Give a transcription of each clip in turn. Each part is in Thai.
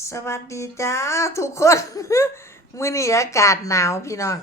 สวัสดีจ้าทุกคนมื้อนี้อากาศหนาวพี่น้อง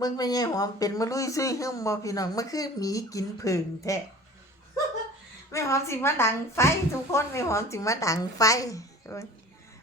มึงเป็นไงหอมเป็นมะลุยซุยหึมบ่พี่น้องมันคือหมีกินผึ่งแท้แม่หอมสิมาดังไฟ ทุกคนแม่หอมสิมาดังไฟ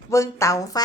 เบิ่งเตาไฟ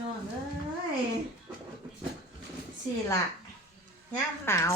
น้องเอ้ยสิละยามหนาว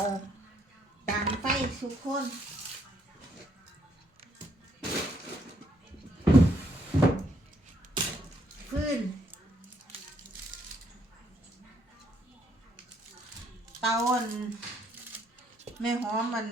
ดังไฟทุกคน เตาอันแม่หอมมัน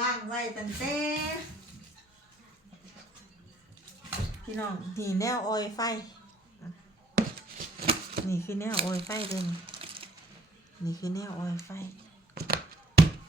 ล่างไว้ตั้งแต่พี่น้องนี่แนวออยไฟ นี่คือแนวออยไฟเด้นนี่คือแนวออยไฟ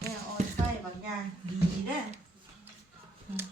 แนวออยไฟบางอย่างดีเด้ออืม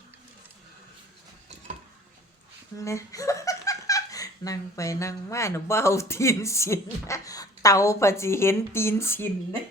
เนี่ยนั่งไปนั่งมาเนาะเบเอาตีนสินเตาปะจิเห็นตีนสินเนี่ย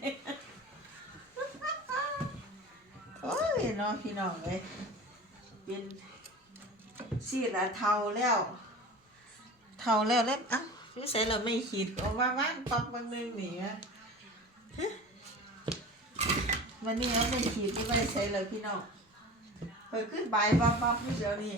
โอ้ยน้องพี่น้องเลยเป็นสีละเทาแล้ว เทาแล้วเล่นอะพี่ใส่เราไม่ขีดออกมาว่างปักบางนึงหนีอะฮะวันนี้เราไม่ขีดไม่ได้ใส่เลยพี่น้องเปิดขึ้นใบปั๊บปั๊บนี่เดี๋ยวนี้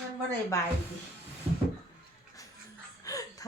มันไม่ได้ใบดิ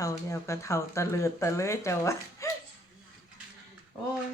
าแล้วก็เท่าตะเลิดตะเลยเจ้าวะโอ้ย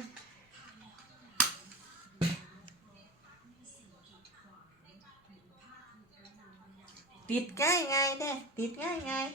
ติดง่ายง่ายเด้ติดง่ายง่าย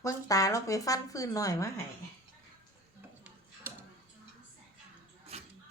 เบิ่งตาเราไปฟันฟืนหน่อยมาให้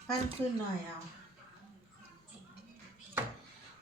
ฟันฟืนหน่อยเอา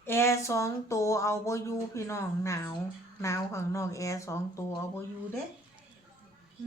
แอร์สองตัวเอาบอยู่พี่น้องหนาวหนาวข้างนอกแอร์สองตัวเอาบอยู่เด้ แม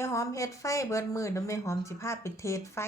่หอมเฮ็ดไฟเบิดมือเดี๋ยวแม่หอมสิพาไปเทสไฟ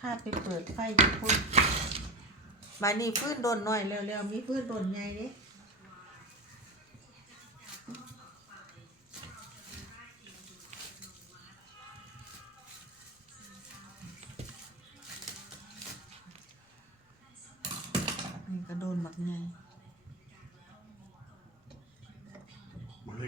พาไปเปิดไฟทุกคนมานี่พื้นโดนหน่อยเร็วๆมีพื้นโดนใหญ่เด้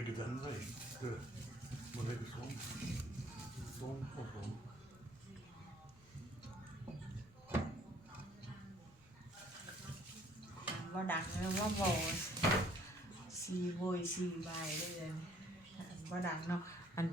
Man lägger den vägen. Hur? Man lägger sån. Sån och sån. ว่าดังแล้วว่าบอซีโวยซีบายได้เลยว่าดังเนาะอัน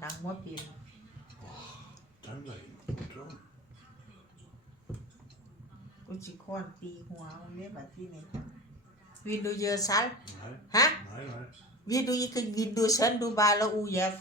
ดังว่าเปลี่ยน Den vägen. Dra. กูจิคอนตีหัวมันเรียกแบบที่นี่วินดูเยอะซัล Nej. ฮะ Nej, nej. วินดูอีกวิดูซันดูบาล้วอูเยฟ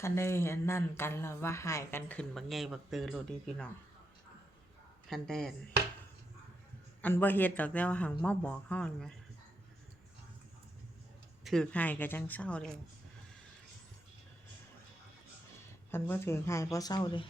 คันได้เห็นนั่นกันแล้วว่าหายกันขึ้นบางไงบักเตอโรดีพี่น้องคันแดนอันบ่เฮ็ดดอกแต่ว่าหังมาบอกเฮาไงถือหายก็จังเศร้าเลยคันบ่ถือหายบ่เศร้าเลย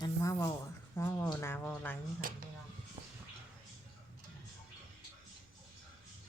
อันมาเว้ามาเว้าหน้าเว้าหลังหันพี่น้อง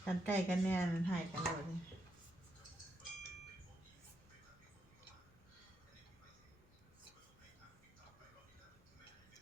กันใกล้กันแน่มันหายกันหมดเลย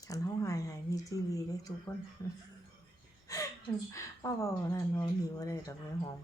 คันเฮาหายหายมีทีวีได้ทุกคนว่าเว้านั่นเว้านี่บ่ได้ดอกไม้หอม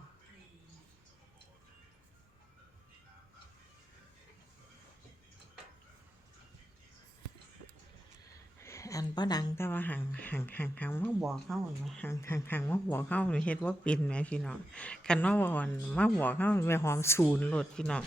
อันบ่ดังแต่ว่าห่างห่างห่างห่างมาบอกเข้าห่างห่างห่างมาบอกเข้าเฮ็ดว่าป็นแหมพี่น้องกันว่าบ่อนมาบอกเข้าแม่หอมศูนย์โลดพี่น้อง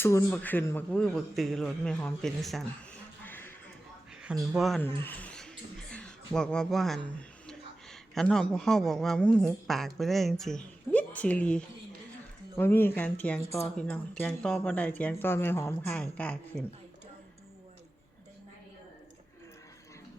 ศูนย์บ่ขึ้นบ่วื้อบ่ตื่อโลดแม่หอมเป็นสั่นหันบ่อนบอกว่าบ่หันคันเฮาบ่เฮาบอกว่ามึงหุบปากไปได้จังซี่มิดซีรีบ่มีการเถียงต่อพี่น้องเถียงต่อบ่ได้เถียงต่อแม่หอมข้างกล้าขึ้น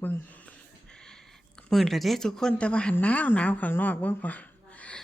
เบิ่งมืดและเด้ทุกคนแต่ว่าหันหนาวหนาวข้างนอกเบิ่งพอ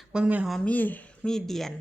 เบิ่งแม่หอมมีมีเดียน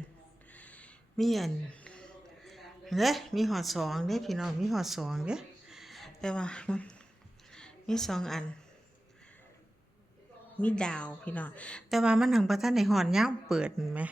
มีอันเด้มีหอดสองเด้พี่น้องมีหอดสองเด้แต่ว่ามีสองอัน มีดาวพี่น้องแต่ว่ามันหังประท่านในหอนย่าเปิดไหม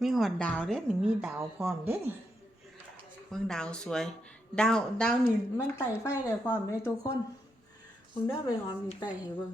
มีหอดดาวเด้นี่มีดาวพร้อมเด้เบิ่งดาวสวย ดาวดาวนี่มันไต่ไฟได้พร้อมเลยทุกคน เบิ่งเด้อไปหอมสิไต่ให้เบิ่ง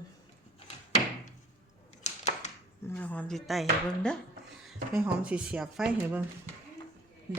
มาหอมสิไต่ให้เบิ่งเด้อไปหอมสิเสียบไฟให้เบิ่ง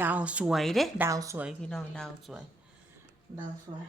ดาวสวยเด้ดาวสวยพี่น้องดาวสวย ดาวสวย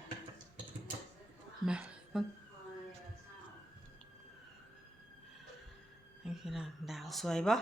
มาเบิ่งนี่คือนะดาวสวยปะ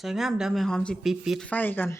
สวยงามเดี๋ยวแม่หอมสิปิดปิดไฟก่อน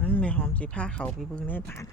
นั่นแม่หอมสิพาเขาไปเบิ่งในบ้าน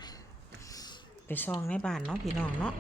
ไปซองในบ้านเนาะพี่น้องเนาะ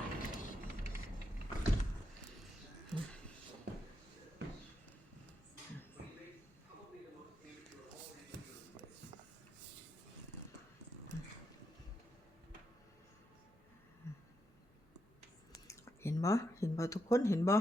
เห็นบ่เห็นบ่ทุกคนเห็นบ่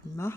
เห็นบ่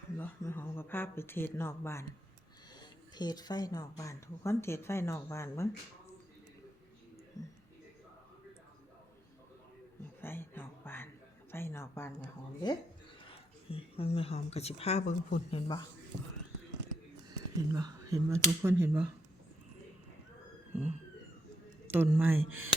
เห็นบ่แม่หอมกับภาพไปเทศนอกบ้านเทศไฟนอกบ้านทุกคนเทศไฟนอกบ้านเบิ่ง ไฟ นอกบ้าน ไฟนอกบ้านแม่หอมเด้มมันแม่หอมกับสิผ้าเบิ่งพุ่นเห็นบ่เห็นบ่เห็นบ่ทุกคนเห็นบ่ต้นไม้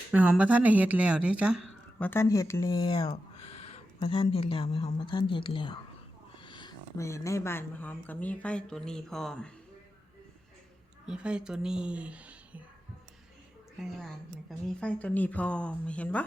แม่หอมบ่ทันเฮ็ดแล้วเด้จ้ะบ่ทันเฮ็ดแล้วบ่ทันเฮ็ดแล้วแม่หอมบ่ทันเฮ็ดแล้วแม่ในบ้านแม่หอมก็มีไฟตัวนี้พร้อม มีไฟตัวนี้ในบ้านก็มีไฟตัวนี้พร้อมเห็นบ่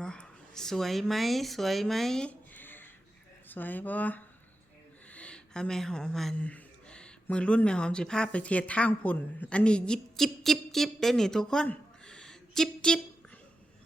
บ่สวยไหมสวยไหมสวยบ่ถ้าแม่หอมมัน มือรุ่นแม่หอมสิพาไปเทียดทางพุ่น อันนี้ยิบจิบจิบจิบได้นี่ทุกคน จิบจิบ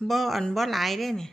บ่อันบ่หลายได้เนี่ย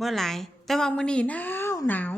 บ่หลาย แต่ว่ามื้อนี้หนาวหนาว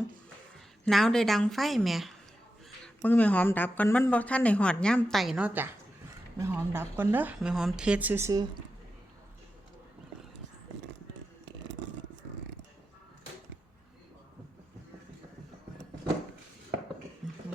หนาวได้ดังไฟแม่เบิ่งแม่หอมดับก่อนมันบ่ทันได้ฮอดยามไต่เนาะจ้ะแม่หอมดับก่อนเด้อแม่หอมเทศซื่อๆ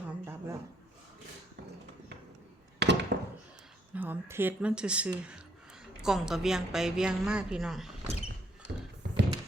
หอมดับ แล้วหอมเทศมันซื่อกล่องก็เวียงไปเวียงมากพี่น้อง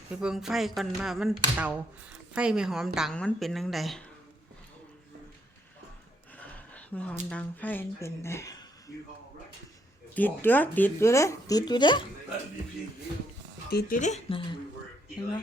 ไปเบิ่งไฟก่อนว่ามันเตาไฟไม่หอมดังมันเป็นจังไดไม่หอมดังไฟมันเป็นไดติดอยู่ติดอยู่เด้ติดอยู่เด้ติดอยู่ด้นั่นะเห็นบ่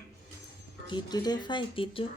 ติดอยู่เด้ไฟติดอยู่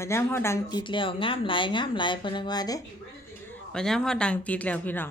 ปัญญามเขาดังติดแล้วงามหลายงามหลายพนักว่าเด้ปัญญามเขาดังติดแล้วพี่น้อง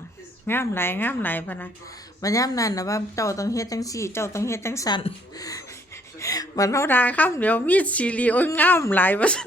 งามหลายงามหลายพะนะปัญญานั้นนะว่าเจ้าต้องเฮ็ดจังซี่ เจ้าต้องเฮ็ดจังสันบัดเฮาด่าคำเดียวมีดซีรีโอ้ยงามหลายว่าบัน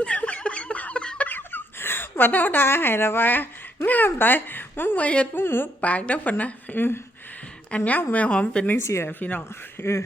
บัดเฮาดาให้ละว่างามหลายมึงมาเฮ็ดมึงหุบปากเด้อพนะอันนี้แม่หอมเป็นจังซี่แหละพี่น้องเออ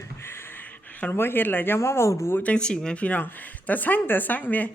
คันบ่เฮ็ดแล้วอย่ามาเว้าดูจังซี่แม่พี่น้องแต่สั่งแต่สั่งเนี่ย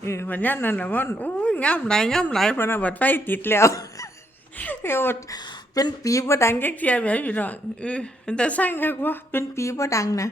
เออวันนี้นั่นแหละว่าโอ้ยงามหลายงามหลายเพนนะบัดไฟติดแล้วเออเป็นปีบ่ดังแค่เทียแบบพี่น้องเออเป็นแต่สร้างครับว่าเป็นปีบ่ดังนะ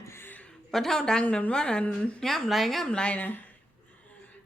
ปันเท่าดังนั่นว่านั่นงามหลายงามหลายนะ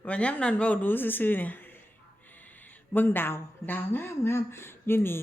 วันนี้นั่นเว้าดูซื่อๆเนี่ยเบิ่งดาว ดาวงามงามอยู่นี่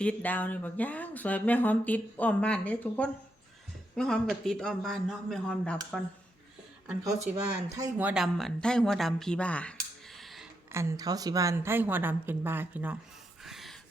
ติดดาวนี่บักย่างสวยแม่หอมติดอ้อมบ้านเด้ทุกคน แม่หอมก็ติดอ้อมบ้านเนาะแม่หอมดับก่อน อันเขาสิว่าอันไทยหัวดำอันไทยหัวดำพี่บ้า อันเขาสิว่าอันไทยหัวดำเป็นบ้าพี่น้อง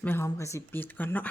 แม่หอมก็สิปิดก่อนเนาะ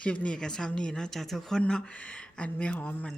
คลิปนี้ก็ซ้ำนี่เนาะจ้ะทุกคนเนาะอันแม่หอมมัน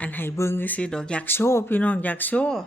อันให้เบิ่งสิดอกอยากโชว์พี่น้องอยากโชว์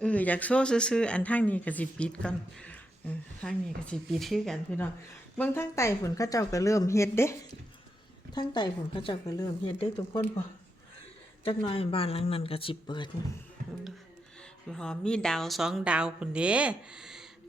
เอออยากโชว์ซื่อๆอันทางนี้ก็สิปิดก่อนเออทางนี้ก็สิปิดคือกันพี่น้องเบิ่งทางใต้ฝนเขาเจ้าก็เริ่มเฮ็ดเด้ ทั้งไตผมเขาจะไปเริ่มเฮ็ดได้ทุกคนพอจักหน่อยบ้านหลังนั้นก็สิเปิดมีหอมมีดาวสองดาวพุ่นเด้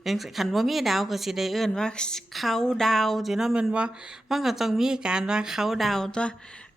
ยังคันว่ามีดาวก็สิได้เอิ้นว่าเขาดาวสิเนาะแม่นบ่มันก็ต้องมีการว่าเขาดาวตัว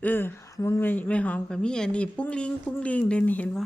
เออมึงไม่ไม่หอมก็มีอันนี้ปุ้งลิงปุ้งลิงเด่นเห็นบ่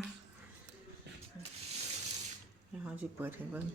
แม่หอมสิเปิดให้เบิ่ง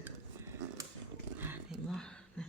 เห็นบ่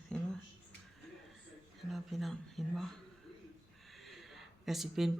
เห็นบ่เห็นบ่พี่น้องเห็นบ่ ก็สิเป็น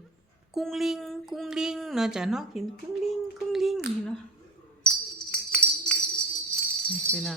กุ้งลิง กุ้งลิงเนาะจ้ะเนาะเห็นกุ้งลิง กุ้งลิงนี่เนาะนี่เป็นอะ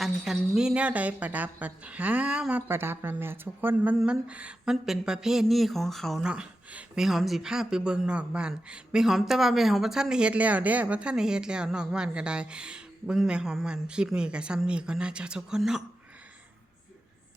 อันกันมีแนวใดประดับปัดหามาประดับนะแม่ทุกคนมันมันมันเป็นประเภทนี้ของเขาเนาะแม่หอมสิพาไปเบิงนอกบ้านแม่หอมแต่ว่าแม่หอมบ่ทันได้เฮ็ดแล้วเด้บ่ทันได้เฮ็ดแล้วนอกบ้านก็ได้เบิงแม่หอมมันคลิปนี้ก็ซ้ำนี้ก็น่าจะทุกคนเนาะ